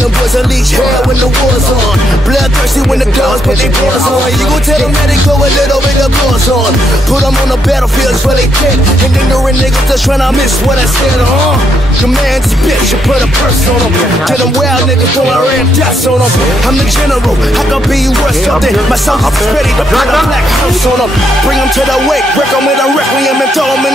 them boys unleash hell when the war's on. Bloodthirsty when the dogs put their paws on. You gon' tell them that they go a little bit of gloss on. Put them on the battlefield where they can. And ignorant niggas just tryna miss what I said, huh? Command's a bitch, you put a purse on them. Get them wild niggas throwing ram dots on them. I'm the general, I can be worth something. My soldiers is ready to put a black house on them. Bring them to the wake, break them with a requiem and throw them in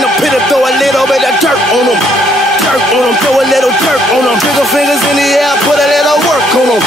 the pit and throw a little bit of dirt on them. Dirt on them, throw a little dirt on them. Trigger fingers in the air, put a little work on them.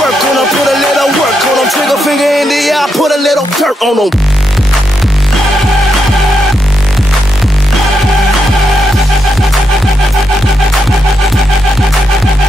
Work on them, put a little work on them. Trigger finger in the air, put a little dirt on them.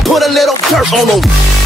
Put a little dirt on them.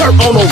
Dirt on.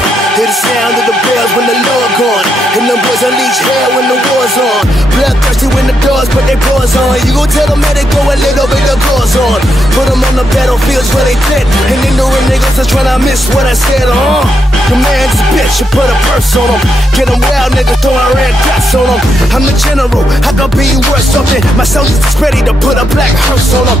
The sound the bells when the Lord gone. And them boys unleash hell when the war's on. Bloodthirsty when the dogs put their paws on. You gon' tell them that they go a little bit of claws on. Put them on the battlefields where they fit. And ignorant niggas just tryna miss what I said, huh? Command's a bitch, you put a purse on them. Get them wild niggas throwing red dots on them. I'm the general, I can be worth something. My soldiers is ready to put a black hearse on them.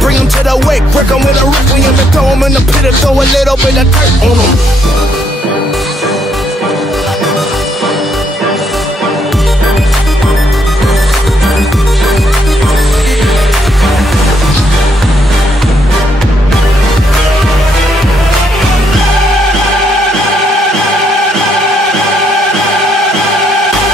Bring them to the wake, break them with a requiem and throw them in the pit and throw a little bit of dirt on them.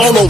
all.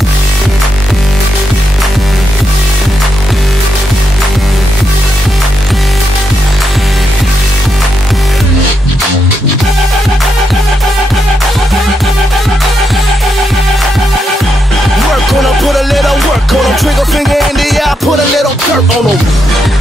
Work on them, put a little work on them. Trigger finger in the eye, put a little dirt on them.